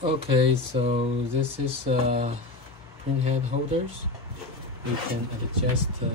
Okay, so this is uh, print head holders. We can adjust uh,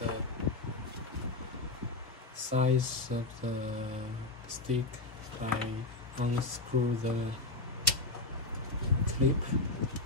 the size of the stick by unscrew the clip.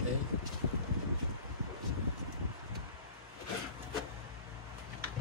Okay.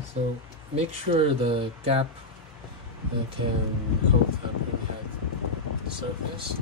So make sure the gap uh, can hold the print head surface.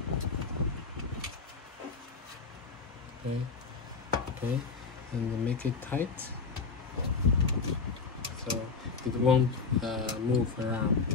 Okay, okay, and make it tight so it won't uh, move around.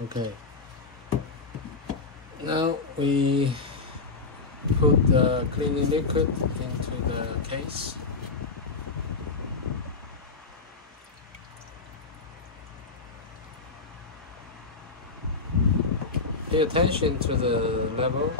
Okay. Now we put the cleaning liquid into the case. Pay attention to the level.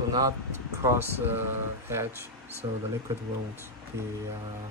Do not cross the uh, edge so the liquid won't be uh,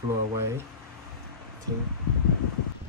flow away. Okay.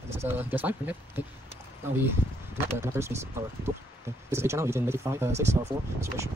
This is uh, just 5 okay. okay. Now we connect the connectors with our tool. Okay. This is a channel, you can make it 5, uh, 6 or 4, as you wish.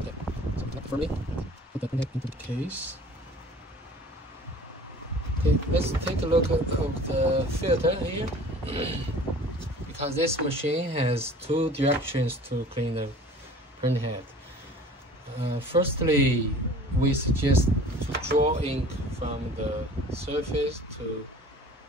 Okay, so connect firmly, put the connect into the case. Okay, let's take a look at the filter here. because this machine has two directions to clean the print head. Uh, firstly, we suggest to draw ink from the surface to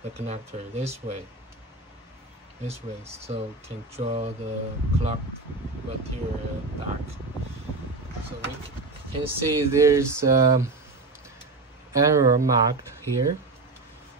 the connector this way. This way, so can draw the clock material dark. So we can see there's um, error marked here.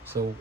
So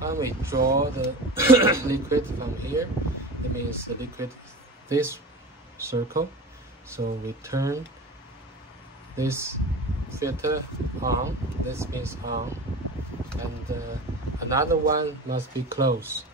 when we draw the liquid from here, it means the liquid this circle. So we turn this filter on, this means on, and uh, another one must be closed.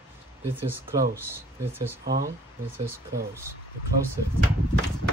This is close. this is on, this is close. We close it.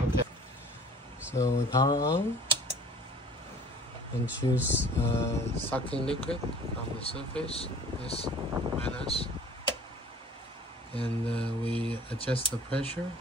Okay. So we power on and choose uh, sucking liquid from the surface, this minus, and uh, we adjust the pressure.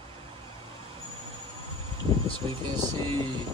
So we can see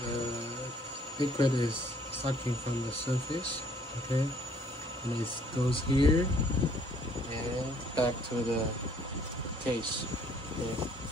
the liquid is sucking from the surface, okay, and it goes here and back to the case. Okay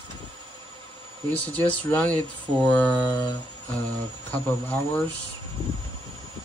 we suggest run it for a couple of hours.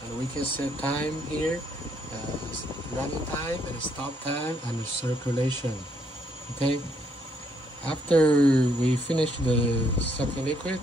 And we can set time here. Uh, running time and stop time and circulation. Okay? After we finish the sucking liquid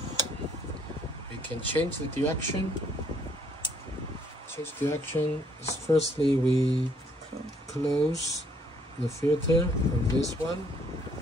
we can change the direction. Change direction firstly we close the filter of this one.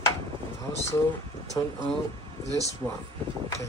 And also turn on this one. Okay.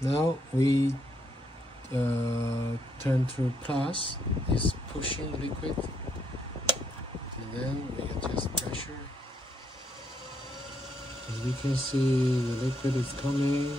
Now we uh, turn to plus is pushing liquid. And then we adjust pressure. As we can see the liquid is coming.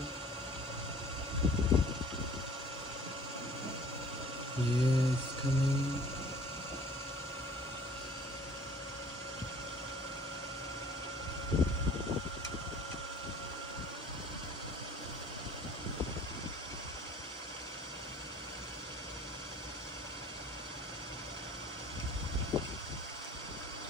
Yeah it's coming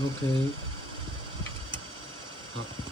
Okay. Oh.